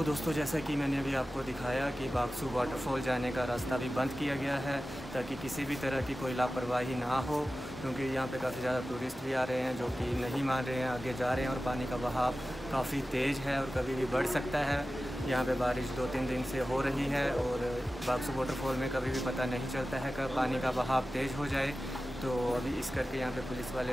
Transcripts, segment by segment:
तो दोस्तों, जैसा कि मैंने अभी आपको दिखाया कि बागसू वाटरफॉल जाने का रास्ता भी बंद किया गया है, ताकि किसी भी तरह की कोई लापरवाही ना हो, क्योंकि यहाँ पे काफ़ी ज़्यादा टूरिस्ट भी आ रहे हैं, जो कि नहीं मान रहे हैं, आगे जा रहे हैं, और पानी का बहाव काफ़ी तेज़ है और कभी भी बढ़ सकता है। यहाँ पे बारिश दो तीन दिन से हो रही है और बागसू वाटरफॉल में कभी भी पता नहीं चलता है कब पानी का बहाव तेज़ हो जाए। तो अभी इस करके यहाँ पे पुलिस वाले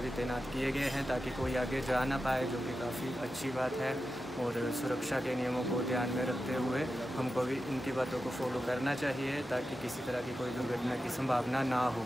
भी तैनात किए गए हैं ताकि कोई आगे जा ना पाए, जो कि काफ़ी अच्छी बात है। और सुरक्षा के नियमों को ध्यान में रखते हुए हमको भी इनकी बातों को फॉलो करना चाहिए ताकि किसी तरह की कोई दुर्घटना की संभावना ना हो।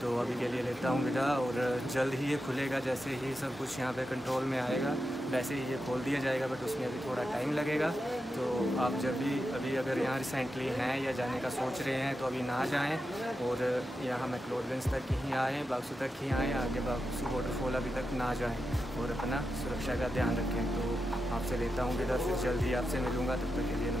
तो अभी के लिए लेता हूँ विदा और जल्द ही ये खुलेगा जैसे ही सब कुछ यहाँ पे कंट्रोल में आएगा। वैसे ही ये खोल दिया जाएगा बट उसमें अभी थोड़ा टाइम लगेगा। तो आप जब भी अभी अगर यहाँ रिसेंटली हैं या जाने का सोच रहे हैं तो अभी ना जाएँ और यहाँ मैकलोडगंज तक ही आएँ, बागसू तक ही आएँ, आगे बागसू वाटरफॉल अभी तक ना जाएँ और अपना सुरक्षा का ध्यान रखें। तो आपसे लेता हूँ विदा, फिर जल्द ही आपसे मिलूँगा। तब तक के लिए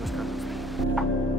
नमस्कार